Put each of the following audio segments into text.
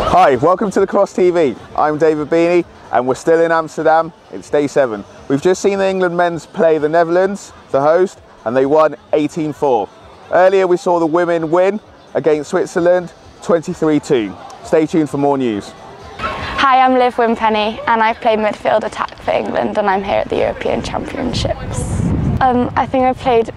Hi, welcome to Lacrosse TV. I'm David Beanie and we're still in Amsterdam. It's day seven. We've just seen the England men's play the Netherlands, the host, and they won 18-4. Earlier we saw the women win against Switzerland 23-2. Stay tuned for more news. Hi, I'm Liv Wimpenny and I play midfield attack for England and I'm here at the European Championships. Um, I think I played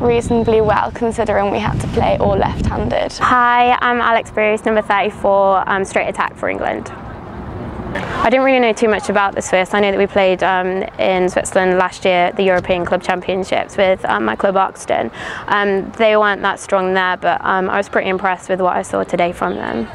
reasonably well considering we had to play all left-handed. Hi, I'm Alex Bruce, number 34, um, straight attack for England. I didn't really know too much about the Swiss. I know that we played um, in Switzerland last year at the European Club Championships with um, my club Oxton. Um, they weren't that strong there, but um, I was pretty impressed with what I saw today from them.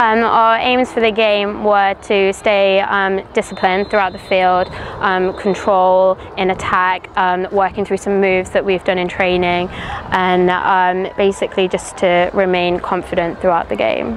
Um, our aims for the game were to stay um, disciplined throughout the field, um, control in attack, um, working through some moves that we've done in training, and um, basically just to remain confident throughout the game.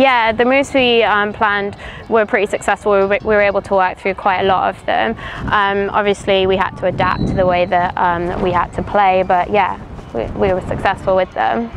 Yeah, the moves we um, planned were pretty successful. We were, we were, able to work through quite a lot of them. Um, obviously, we had to adapt to the way that um, we had to play, but yeah, we, we were successful with them.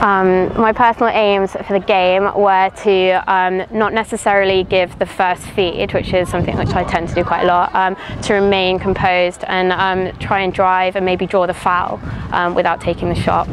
Um, my personal aims for the game were to um, not necessarily give the first feed, which is something which I tend to do quite a lot, um, to remain composed and um, try and drive and maybe draw the foul um, without taking the shot.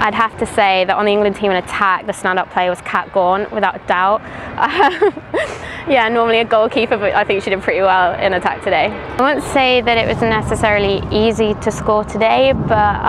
Um, I'd have to say that on the England team in attack, the stand-up player was Kat Gawn, without a doubt. yeah, normally a goalkeeper, but I think she did pretty well in attack today. I won't say that it was necessarily easy to score today, but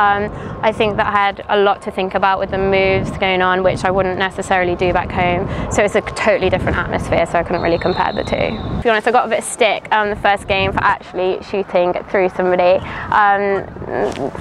I think that I had a lot to think about with the moves going on, which I wouldn't necessarily do back home. So it's a totally different atmosphere, so I couldn't really compare the two. To be honest, I got a bit of stick um, the first game for actually shooting through somebody. Um,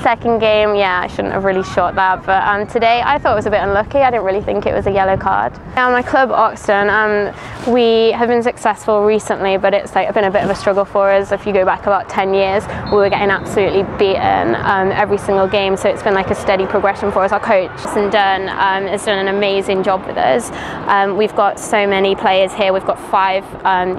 second game, yeah, I shouldn't have really shot that, but um, today I thought it was a bit unlucky. I didn't really think it was a yellow card. Now my club Oxton, um, we have been successful recently, but it's like been a bit of a struggle for us. If you go back about 10 years, we were getting absolutely beaten um, every single game, so it's been like a steady progression for us. Our coach, St Dunn, um, has done an amazing job with us. Um, we've got so many players here. We've got five um,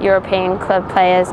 European club players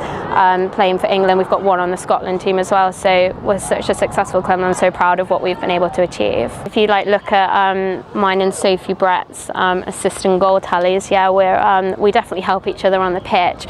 playing for England. We've got one on the Scotland team as well. So we're such a successful club and I'm so proud of what we've been able to achieve. If you like look at um, mine and Sophie Brett's um, assistant goal tallies, yeah, we're, we definitely help each other on the pitch.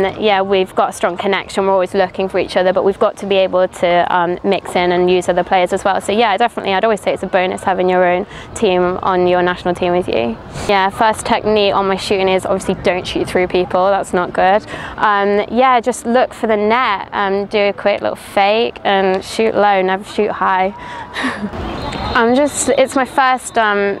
yeah, we've got a strong connection. We're always looking for each other, but we've got to be able to mix in and use other players as well. So yeah, definitely, I'd always say it's a bonus having your own team on your national team with you. Yeah, first technique on my shooting is obviously don't shoot through people, that's not good. Um, yeah, just look for the net, um, do a quick little fake and shoot low, never shoot high. I'm just, it's my first um,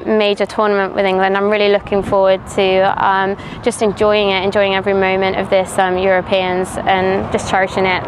major tournament with England. I'm really looking forward to um, just enjoying it, enjoying every moment of this um, Europeans and just cherishing it.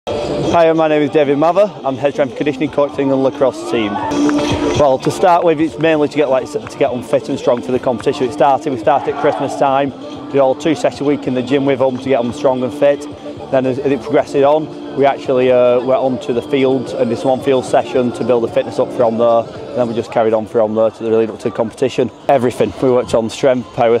Hi, my name is David Mather. I'm head strength conditioning coach for England lacrosse team. Well, to start with, it's mainly to get like to get and strong for the competition. It started. We started at Christmas time. Did all two sessions a week in the gym with them to get them strong and fit. Then as it progressed on, we actually uh, went on to the field and did one field session to build the fitness up from there. And then we just carried on from there to the lead up to the competition. Everything. We worked on strength, power,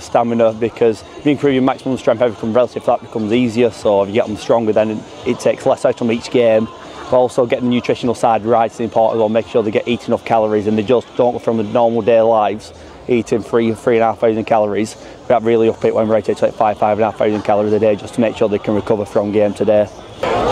stamina because if you improve your maximum strength, everything relative that becomes easier. So if you get them stronger, then it takes less out from each game. But also getting the nutritional side right is important. Well, make sure they get eat enough calories and they just don't go from the normal day lives eating three, three and a half thousand calories. We have really up it when we're to like five, five and a half thousand calories a day just to make sure they can recover from game today.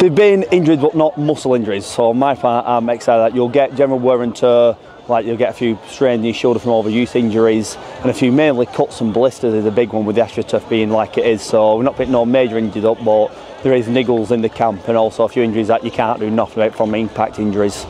They've been injured but not muscle injuries. So on my part, I'm excited that you'll get general wear and tear, like you'll get a few strained in your shoulder from overuse injuries and a few mainly cuts and blisters is a big one with the AstroTurf being like it is. So we're not putting no major injuries up but there is niggles in the camp and also a few injuries that you can't do nothing about from impact injuries.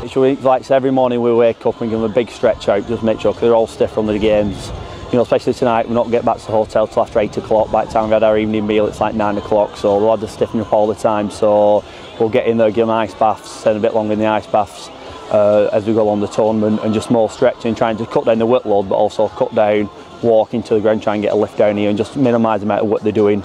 Like so every morning we wake up and give them a big stretch out, just make sure because they're all stiff from the games. You know, especially tonight, we're not get back to the hotel till after eight o'clock. By the time we've had our evening meal, it's like nine o'clock. So the lads are stiffening up all the time. So we'll get in there, give them ice baths, spend a bit longer in the ice baths uh, as we go along the tournament, and just more stretching, trying to cut down the workload, but also cut down walking to the ground, try and get a lift down here, and just minimise the amount of work they're doing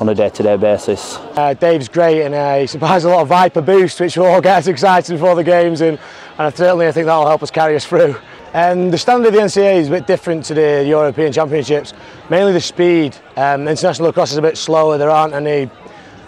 on a day-to-day -day basis. Uh, Dave's great and uh, he supplies a lot of Viper boost which will all get us excited before the games and, and certainly I think that will help us carry us through. And the standard of the NCAA is a bit different to the European Championships, mainly the speed. Um, international lacrosse is a bit slower, there aren't any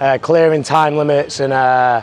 uh, clearing time limits and uh,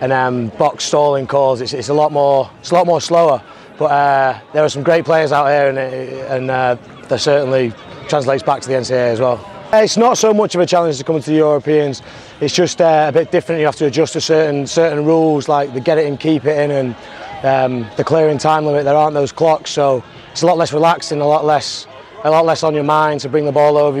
and um, box stalling calls. It's, it's a lot more it's a lot more slower. But uh, there are some great players out here, and, and uh, that certainly translates back to the NCAA as well. It's not so much of a challenge to come to the Europeans. It's just uh, a bit different. You have to adjust to certain certain rules, like the get it and keep it in, and um, the clearing time limit. There aren't those clocks, so it's a lot less relaxed and a lot less a lot less on your mind to bring the ball over.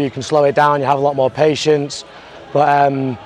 You can slow it down. You have a lot more patience. But um,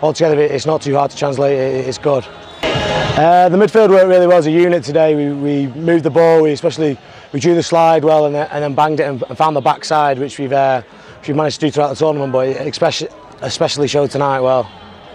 altogether, it's not too hard to translate. It's good. Uh, the midfield worked really well as a unit today. We, we moved the ball. We especially we drew the slide well and, and then banged it and, found the backside, which we've uh, which managed to do throughout the tournament. But especially especially showed tonight well.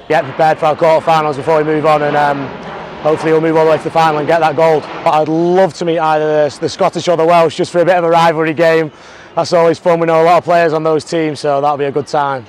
Get prepared for our quarter-finals before we move on and. Um, hopefully we'll move all the way to the final and get that gold. But I'd love to meet either the, the Scottish or the Welsh just for a bit of a rivalry game. That's always fun. We know a lot of players on those teams, so that'll be a good time.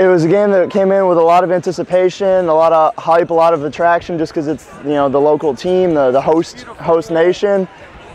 It was a game that came in with a lot of anticipation, a lot of hype, a lot of attraction, just because it's you know the local team, the, the host host nation,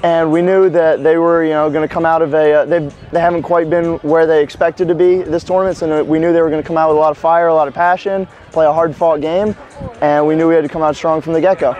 and we knew that they were you know going to come out of a uh, they they haven't quite been where they expected to be this tournament, so we knew they were going to come out with a lot of fire, a lot of passion, play a hard fought game, and we knew we had to come out strong from the get go.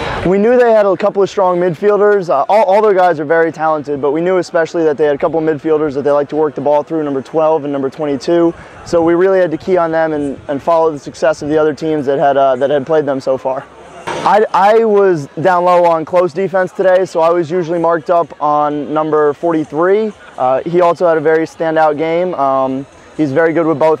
We knew they had a couple of strong midfielders. Uh, all, all, their guys are very talented, but we knew especially that they had a couple of midfielders that they like to work the ball through, number 12 and number 22. So we really had to key on them and, and follow the success of the other teams that had, uh, that had played them so far. I, I, was down low on close defense today, so I was usually marked up on number 43. Uh, he also had a very standout game. Um, he's very good with both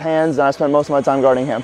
hands, and I spent most of my time guarding him.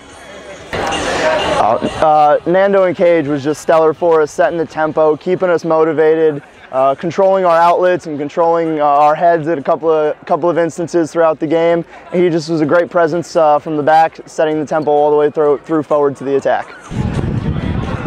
Uh, Nando and Cage was just stellar for us, setting the tempo, keeping us motivated, uh, controlling our outlets and controlling uh, our heads at a couple of couple of instances throughout the game. he just was a great presence uh, from the back, setting the tempo all the way through, through forward to the attack.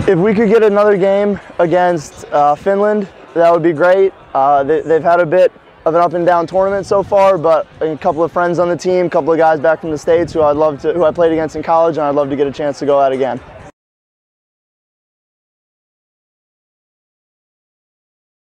If we could get another game against uh, Finland, that would be great. Uh, they, they've had a bit of an up and down tournament so far, but a couple of friends on the team, a couple of guys back from the States who I'd love to, who I played against in college, and I'd love to get a chance to go out again.